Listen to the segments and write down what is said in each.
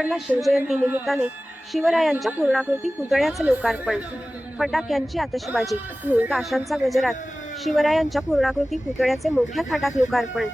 मनमाडला शिवजयंती निमित्ताने शिवरायांच्या पूर्णाकृती पुतळ्याचे लोकार्पण. फटाक्यांची आतषबाजी ढोल ताशांचा गजरात शिवरायांच्या पूर्णाकृती पुतळ्याचे मोठ्या थाटात लोकार्पण.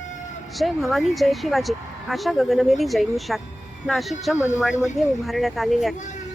जय भवानी जय शिवाजी अशा गगनभेदी जयघोषात नाशिकच्या मनमाडमध्ये उभारण्यात आलेल्या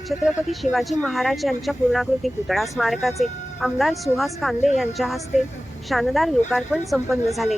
छत्रपती शिवाजी महाराज यांच्या पूर्णाकृती पुतळा स्मारकाचे आमदार सुहास कांदे यांच्या हस्ते शानदार लोकार्पण संपन्न झाले.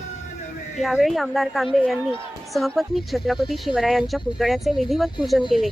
यावेळी आमदार कांदे यांनी सहपत्नी छत्रपती शिवरायांच्या पुतळ्याचे विधिवत पूजन केले.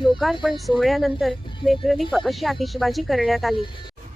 लोकार्पण सोहळ्यानंतर नेत्रदीप अशी आतिषबाजी करण्यात आली.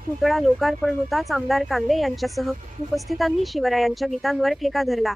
पुतळा लोकार्पण होताच आमदार कांदे यांच्यासह उपस्थितांनी शिवरायांच्या गीतांवर ठेका धरला.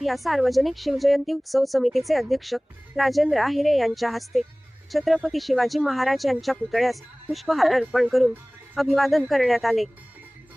या सार्वजनिक शिवजयंती उत्सव समितीचे अध्यक्ष राजेंद्र आहिरे यांच्या हस्ते छत्रपती शिवाजी महाराज यांच्या पुतळ्यास पुष्पहार अर्पण करून अभिवादन करण्यात आले.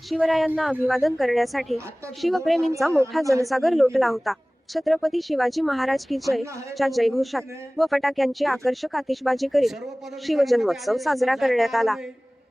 शिवरायांना अभिवादन करण्यासाठी शिवप्रेमींचा मोठा जनसागर लोटला होता. छत्रपती शिवाजी महाराज की जय च्या जयघोषात व फटाक्यांची आकर्षक आतिषबाजी करीत शिवजन्मोत्सव साजरा करण्यात आला.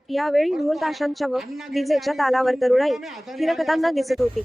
यावेळी ढोल ताशांच्या व डीजेच्या तालावर तरुणाई थिरकताना दिसत होती.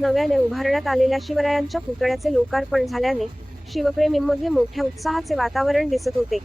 नव्याने उभारण्यात आलेल्या शिवरायांच्या पुतळ्याचे लोकार्पण झाल्याने शिवप्रेमींमध्ये मोठ्या उत्साहाचे वातावरण दिसत होते.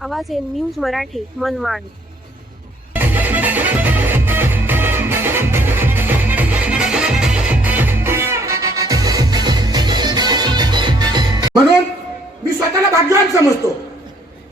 आवाज एन न्यूज मराठी मनमाड. म्हणून मी स्वतःला भाग्यवान समजतो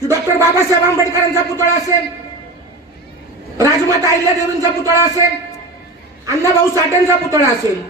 की डॉक्टर बाबासाहेब आंबेडकरांचा पुतळा असेल राजमाता अहिल्यादेवींचा पुतळा असेल अण्णाभाऊ साठेंचा पुतळा असेल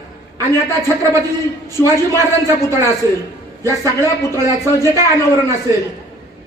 आणि आता छत्रपती शिवाजी महाराजांचा पुतळा असेल या सगळ्या पुतळ्याचं जे काय अनावरण असेल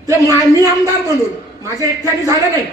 ते मा- मी आमदार म्हणून माझ्या एकट्याने झालं नाही.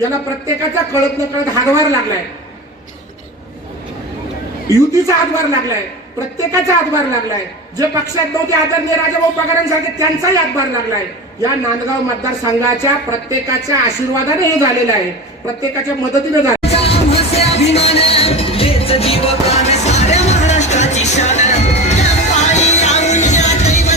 याला प्रत्येकाचा कळत न कळत हातभार लागलाय. युतीचा हातभार लागलाय प्रत्येकाचा हातभार लागलाय. जे पक्षात नव्हते आदरणीय राजाभाऊ पगारांसारखे त्यांचाही हातभार लागलाय. या नांदगाव मतदारसंघाच्या प्रत्येकाच्या आशीर्वादाने हे झालेलं आहे. प्रत्येकाच्या मदतीने झालं.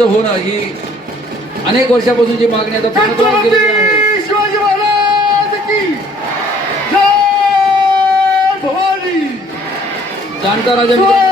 होणं ही अनेक वर्षापासूनची मागणी आता দান করা যাবে হ্যাঁ।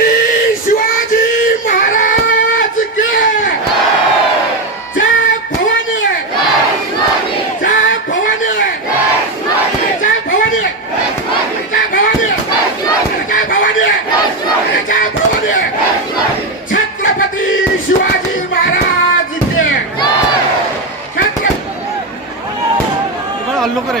চালু করে।